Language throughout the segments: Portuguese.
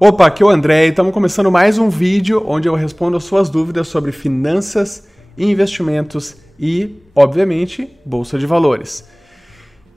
Opa, aqui é o André e estamos começando mais um vídeo onde eu respondo as suas dúvidas sobre finanças, investimentos e, obviamente, bolsa de valores.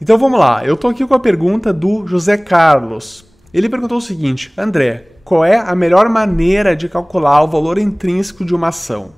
Então vamos lá, eu estou aqui com a pergunta do José Carlos. Ele perguntou o seguinte: André, qual é a melhor maneira de calcular o valor intrínseco de uma ação?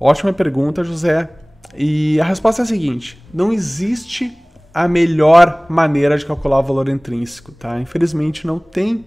Ótima pergunta, José. E a resposta é a seguinte: não existe a melhor maneira de calcular o valor intrínseco, tá? Infelizmente não tem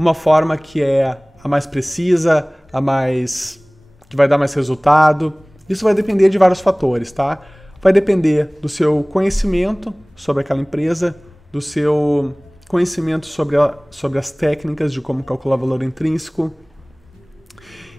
uma forma que é a mais precisa, a mais que vai dar mais resultado. Isso vai depender de vários fatores, tá? Vai depender do seu conhecimento sobre aquela empresa, do seu conhecimento sobre, a, sobre as técnicas de como calcular valor intrínseco.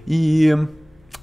E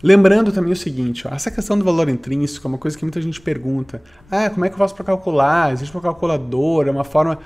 lembrando também o seguinte, ó, essa questão do valor intrínseco é uma coisa que muita gente pergunta. Ah, como é que eu faço para calcular? Existe uma calculadora, uma forma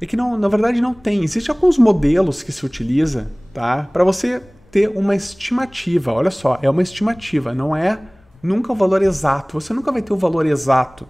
é que não, na verdade não tem. Existem alguns modelos que se utiliza, tá? Para você ter uma estimativa. Olha só, é uma estimativa, não é nunca o valor exato. Você nunca vai ter o valor exato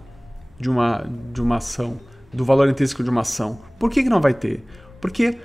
de uma, de uma ação, do valor intrínseco de uma ação. Por que, que não vai ter? Porque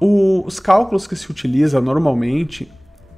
o, os cálculos que se utiliza normalmente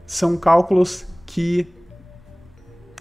são cálculos que,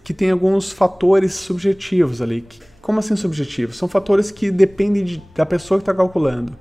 que têm alguns fatores subjetivos ali, como assim subjetivo? São fatores que dependem de, da pessoa que está calculando.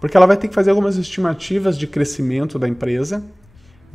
Porque ela vai ter que fazer algumas estimativas de crescimento da empresa,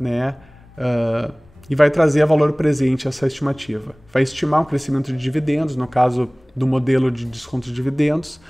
né? Uh, e vai trazer a valor presente essa estimativa. Vai estimar um crescimento de dividendos, no caso do modelo de desconto de dividendos.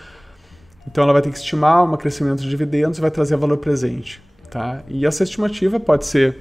Então ela vai ter que estimar um crescimento de dividendos e vai trazer valor presente. Tá? E essa estimativa pode ser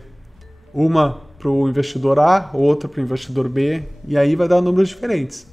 uma para o investidor A, outra para o investidor B, e aí vai dar números diferentes.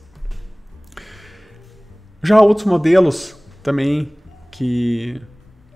Já outros modelos também que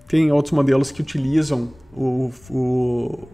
tem outros modelos que utilizam o, o,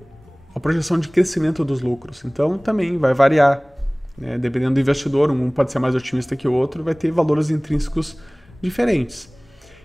a projeção de crescimento dos lucros. Então também vai variar. Né? Dependendo do investidor, um pode ser mais otimista que o outro, vai ter valores intrínsecos diferentes.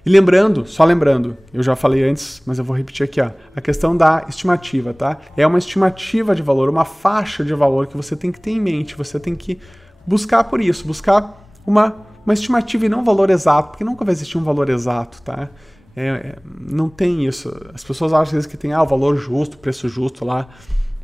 E lembrando, só lembrando, eu já falei antes, mas eu vou repetir aqui, ó, a questão da estimativa, tá? É uma estimativa de valor, uma faixa de valor que você tem que ter em mente, você tem que buscar por isso, buscar uma uma estimativa e não um valor exato, porque nunca vai existir um valor exato, tá? É, é, não tem isso. As pessoas acham às vezes que tem ah, o valor justo, preço justo lá.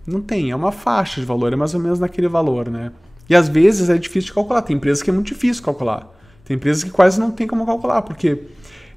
Não tem, é uma faixa de valor, é mais ou menos naquele valor, né? E às vezes é difícil de calcular. Tem empresas que é muito difícil calcular. Tem empresas que quase não tem como calcular, porque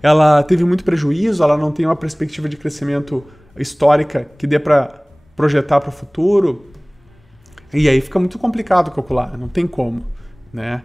ela teve muito prejuízo, ela não tem uma perspectiva de crescimento histórica que dê para projetar para o futuro. E aí fica muito complicado calcular, não tem como, né?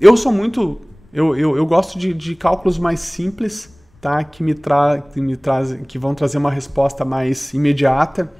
eu sou muito. Eu, eu, eu gosto de, de, cálculos mais simples, tá? Que me, tra que me trazem, que vão trazer uma resposta mais imediata,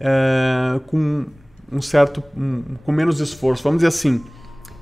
uh, com um certo. Um, com menos esforço. Vamos dizer assim.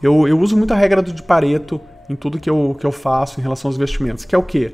Eu, eu uso muito a regra do de Pareto em tudo que eu, que eu faço em relação aos investimentos, que é o quê?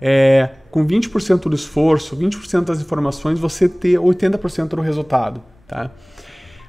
É, com 20% do esforço, 20% das informações, você ter 80% do resultado. Tá?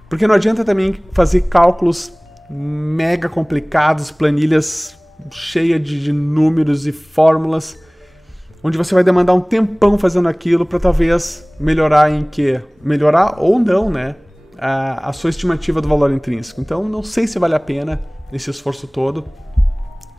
Porque não adianta também fazer cálculos mega complicados, planilhas cheias de, de números e fórmulas, onde você vai demandar um tempão fazendo aquilo para talvez melhorar em que? Melhorar ou não, né? A, a, sua estimativa do valor intrínseco. Então, não sei se vale a pena esse esforço todo.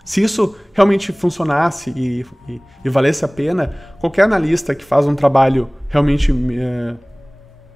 Se isso realmente funcionasse e, e, e valesse a pena, qualquer analista que faz um trabalho realmente uh,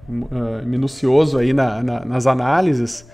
uh, minucioso aí na, na, nas análises,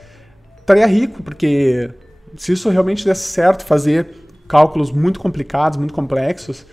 estaria rico, porque se isso realmente desse certo, fazer cálculos muito complicados, muito complexos,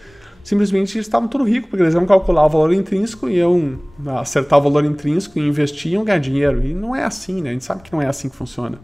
simplesmente eles estavam tudo ricos, porque eles iam calcular o valor intrínseco, iam acertar o valor intrínseco e investir e iam ganhar dinheiro. E não é assim, né? A gente sabe que não é assim que funciona.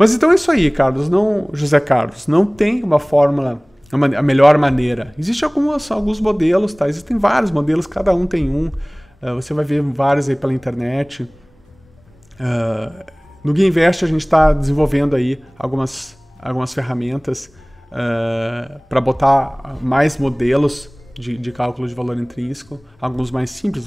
Mas então é isso aí, Carlos. Não, José Carlos, não tem uma fórmula, a melhor maneira. Existem alguns, alguns modelos, tá? Existem vários modelos, cada um tem um. Uh, você vai ver vários aí pela internet. Uh, no Guia Invest a gente está desenvolvendo aí algumas, algumas ferramentas uh, eh, para botar mais modelos de, de, cálculo de valor intrínseco, alguns mais simples,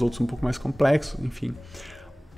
outros um pouco mais complexos, enfim.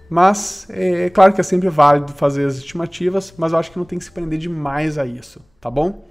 Mas é, é claro que é sempre válido fazer as estimativas, mas eu acho que não tem que se prender demais a isso, tá bom?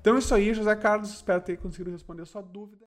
Então é isso aí, José Carlos, espero ter conseguido responder a sua dúvida.